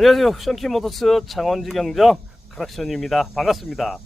안녕하세요. 션키모터스 창원지 경정 크락션입니다. 반갑습니다.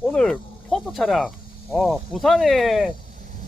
오늘 포토 차량, 어, 부산에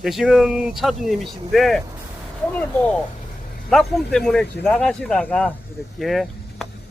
계시는 차주님이신데, 오늘 뭐, 납품 때문에 지나가시다가 이렇게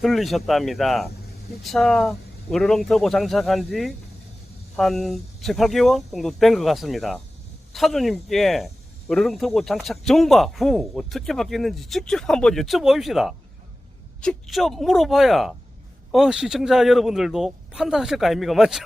들리셨답니다. 이 차 으르렁 터보 장착한 지 한 7, 8개월 정도 된 것 같습니다. 차주님께 으르렁 터보 장착 전과 후 어떻게 바뀌었는지 직접 한번 여쭤보십시다. 직접 물어봐야 어, 시청자 여러분들도 판단하실 거 아닙니까? 맞죠?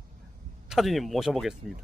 차주님 모셔보겠습니다.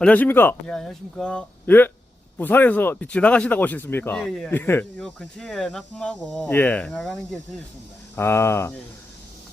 안녕하십니까? 예, 안녕하십니까. 예, 부산에서 지나가시다가 오셨습니까? 예, 예. 요, 요 근처에 납품하고 예. 지나가는 길 들렸습니다. 아, 예, 예.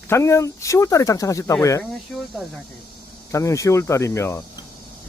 작년 10월 달에 장착하셨다고요? 예, 작년 10월 달에 장착했습니다. 작년 10월 달이면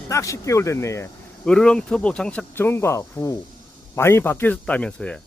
예. 딱 10개월 됐네. 으르렁 터보 장착 전과 후 많이 바뀌었다면서요.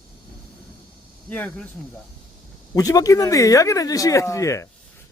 예, 그렇습니다. 우지 바뀌었는데 네, 이야기를 해주셔야지.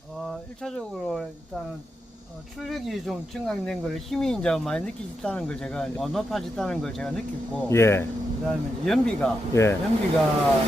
어, 1차적으로 일단 어, 출력이 좀 증강된 걸 힘이 이제 많이 느껴졌다는 걸 제가 어, 높아졌다는 걸 제가 느꼈고 예, 그다음에 이제 연비가 예, 연비가 어,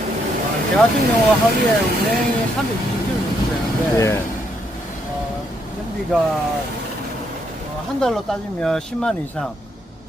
제 같은 경우 하루에 운행이 320km 정도 되는데 예. 어, 연비가 달로 따지면 10만 이상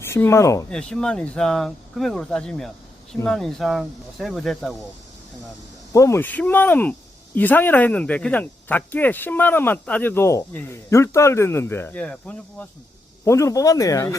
10만 원. 예, 10만 이상 금액으로 따지면 10만 이상 뭐 세이브 됐다고 생각합니다. 그러면 10만 원 이상이라 했는데 그냥 작게 10만 원만 따져도 예, 예. 10달 됐는데 예, 본전 뽑았습니다. 본주로 뽑았네. 예, 예, 예. 예,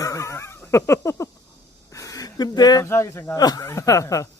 근데, 감사하게 생각합니다.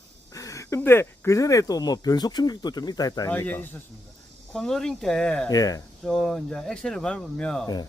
근데 그 전에 또 뭐 변속 충격도 좀 있다 했다 예. 아, 예, 아닙니까? 있었습니다. 코너링 때, 예, 저 이제 엑셀을 밟으면 예.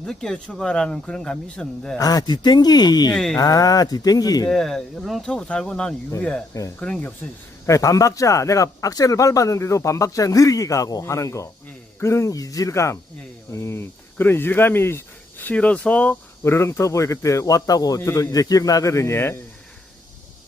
늦게 출발하는 그런 감이 있었는데, 아, 뒷땡기. 예, 예. 아, 뒷땡기. 근데 롱터브 달고 난 이후에 예, 예. 그런 게 없어졌어요. 예, 반박자. 내가 악셀을 밟았는데도 반박자 느리게 가고 예, 하는 거. 예, 예. 그런 이질감. 예, 예. 음, 그런 이질감이 싫어서 으르렁 터보에 그때 왔다고 예, 저도 예. 이제 기억나거든요. 예, 예.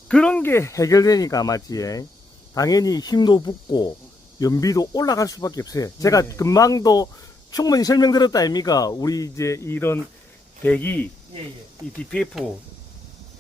그런 게 해결되니까 맞지. 예. 당연히 힘도 붙고 연비도 올라갈 수밖에 없어요. 제가 예. 금방도 충분히 설명드렸다 아닙니까? 우리 이제 이런 배기, 예, 예. 이 DPF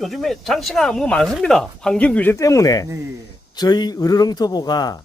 요즘에 장치가 뭐 많습니다. 환경 규제 때문에 예, 예. 저희 으르렁 터보가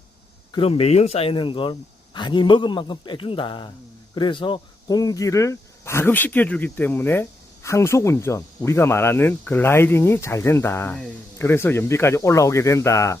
그런 매연 쌓이는 걸 많이 먹은 만큼 빼준다. 음. 그래서 공기를 파급시켜 주기 때문에 항속 운전, 우리가 말하는 글라이딩이 잘 된다. 예, 예. 그래서 연비까지 올라오게 된다.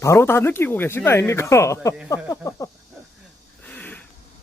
바로 다 느끼고 계시다 예, 아닙니까? 맞습니다. 예.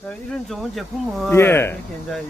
자, 이런 좋은 제품을 예. 이렇게 이제 이,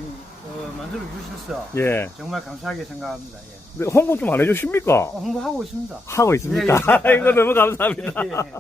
어, 만들어 주셔서 예. 정말 감사하게 생각합니다. 예. 근데 홍보 좀 안 해주십니까? 어, 홍보하고 있습니다. 하고 있습니까? 예, 예. 이거 너무 감사합니다. 예, 예.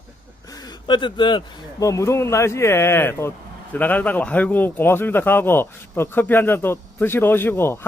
어쨌든 예. 뭐 무더운 날씨에 예. 또 지나가다가 아이고 고맙습니다 하고 또 커피 한 잔 또 드시러 오시고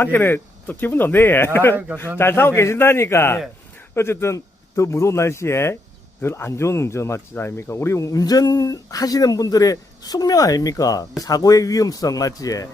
또 기분 좋네. 예. 아유, 감사합니다. 잘 타고 계신다니까. 예. 어쨌든 더 무더운 날씨에 늘 안 좋은 운전 맞지 아닙니까? 우리 운전하시는 분들의 숙명 아닙니까? 사고의 위험성 맞지? 예.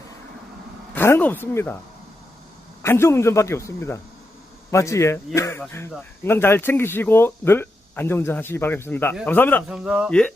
다른 거 없습니다. 안전 운전밖에 없습니다. 맞지? 예. 예, 맞습니다. 건강 잘 챙기시고 늘 안전운전 하시기 바라겠습니다. 예, 감사합니다. 감사합니다. 예.